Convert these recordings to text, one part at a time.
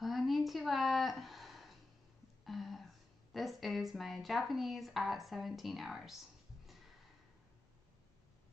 Konnichiwa. Uh, this is my Japanese at 17 hours.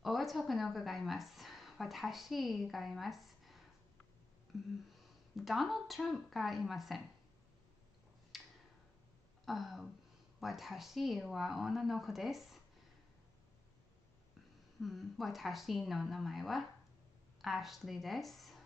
Otoku gaimasu. Watashi ga. Donald Trump ga imasen. Uh, watashi wa ona desu. Hmm, watashi no namae wa Ashli desu.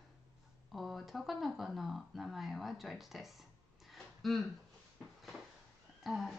男の子の名前はジョージです。うん。あ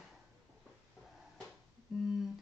うん、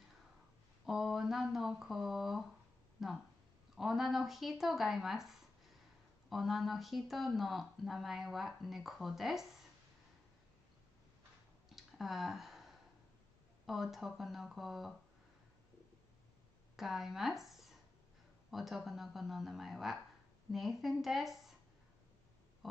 女の子の女の人がいます。女の人の名前は猫です。あ男の子がいます。男の子の名前は Nathan です。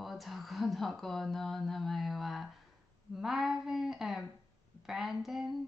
男の子の名前はマーヴィン、えー、ブランデン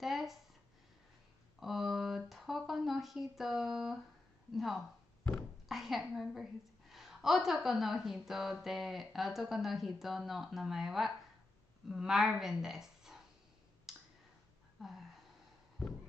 です。男の人、No, I can't remember 男の人で、男の人の名前はマーヴィンです。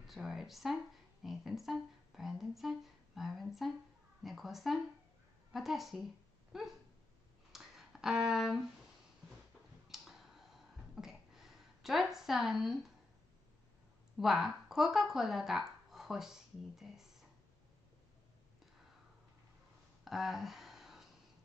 ジョージさん、ネイテンさん、ブランデン、マーヴィンさん、ネコさん、私。Um, okay. ジョージさんはコカ・コーラが欲しいです。あ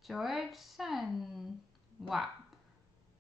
ジョージさんは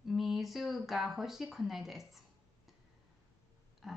水が欲しくないです。あ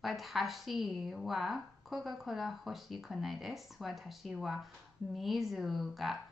私はコカ・コーラ欲しくないです。私は水が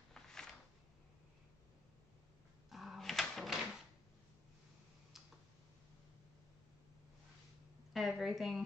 everything.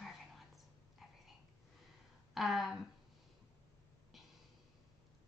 Marvin wants everything. Um,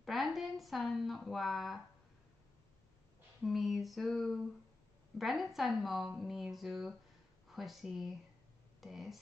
Brandon San wa Mizu. Brandon San mo Mizu Hoshi des.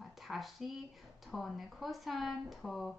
Watashi to Neko san to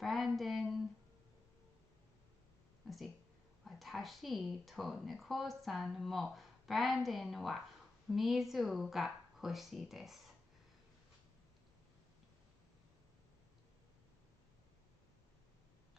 Brandon. Let's see. Watashi to Neko san mo Brandon wa 水が欲しいです。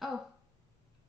Oh,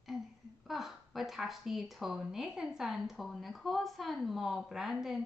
anything. あ、私と Nathan さんと Nicole さんも Brandon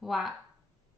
は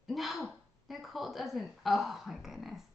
No, Nicole doesn't. Oh my goodness.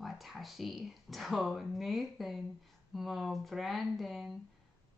私と Nathan も Brandon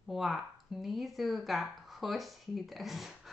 は水が欲しいです。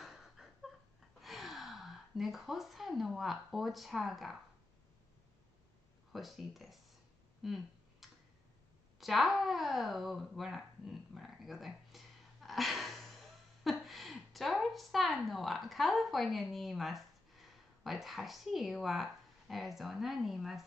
猫さんはお茶が欲しいです。うん。じゃあ、we're not, we're not gonna go there. ジョージさんのはカリフォルニアにいます。私はアリゾナにいます。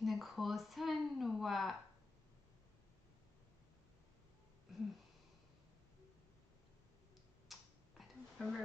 猫さんは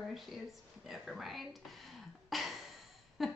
where. Never mind.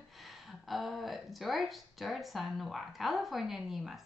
uh, George, George San wa California ni mas.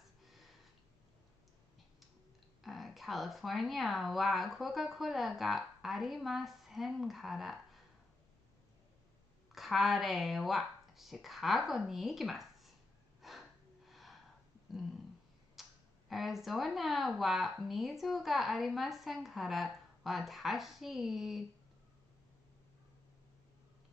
Uh, California wa Coca-Cola ga arimasen kara. Kare wa Chicago ni ikimas. Mm. Arizona wa mizu ga arimasen kara watashi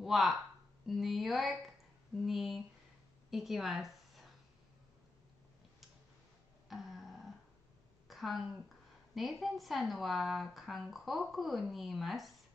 はコカ・コーラがありませんから、彼はシカゴに行きます。うん、アリゾナは水がありませんから、私はニューヨークに行きます。あ韓ネイテンさんは韓国にいます。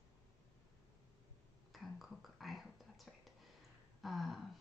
韓国、I hope that's right. あ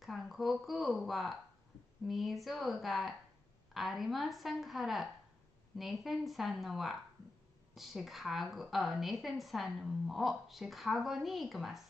韓国は水がありませんから、 Nathan さんのは シカゴ、あ、Nathan さんもシカゴに行きます。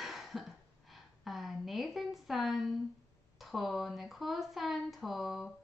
あ Nathan さんとネコさんと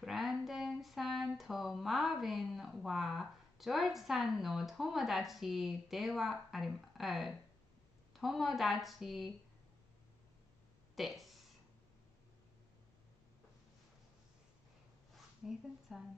ブランデンさんとマーヴィンはジョージさんの友達ではありま、え友達です。Nathan San,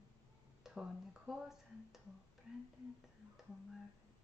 to Nicole San, to Brandon San, to Marvin,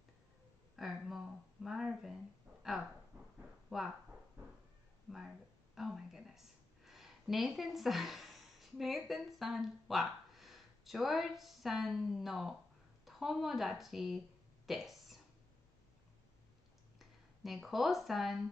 or Mo Marvin. Oh, wow, Marvin. Oh my goodness, Nathan San, Nathan San, wow, George San no tomodachi des. Nicole San,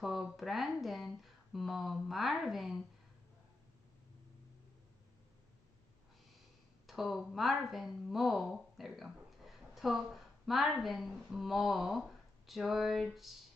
to Brandon, Mo Marvin. ィンも there we go とマーヴィンもジョージ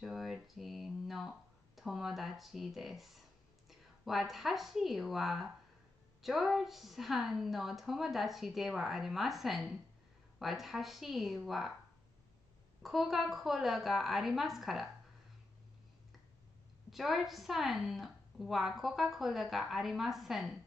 ジョージの友達です。私はジョージさんの友達ではありません。私はコカ・コーラがありますから。ジョージさんはコカ・コーラがありません。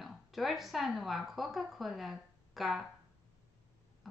No. ジョージさんはコカ・コーラが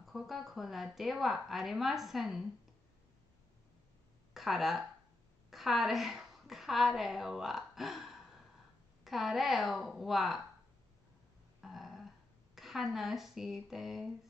コカ・コーラではありませんから彼彼は彼は悲しいです。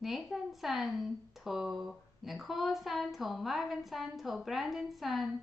ネイタンさんとネコーさんとマーヴィンさんとブランデンさん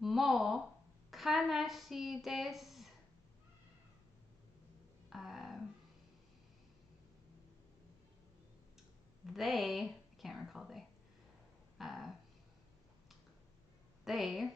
も悲しいです。they, I can't recall they, uh, they,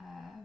uh,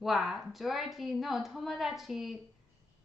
wa Georgie no tomodachi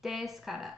desu kara.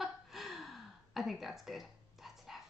I think that's good. That's enough.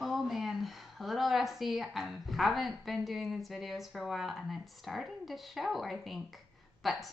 Oh man, a little rusty. I haven't been doing these videos for a while and it's starting to show, I think. But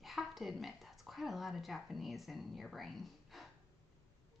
you have to admit that quite a lot of Japanese in your brain.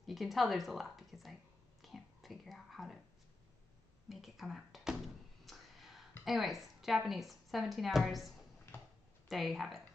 You can tell there's a lot because I can't figure out how to make it come out. Anyways, Japanese, 17 hours. There you have it.